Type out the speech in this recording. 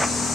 Bye.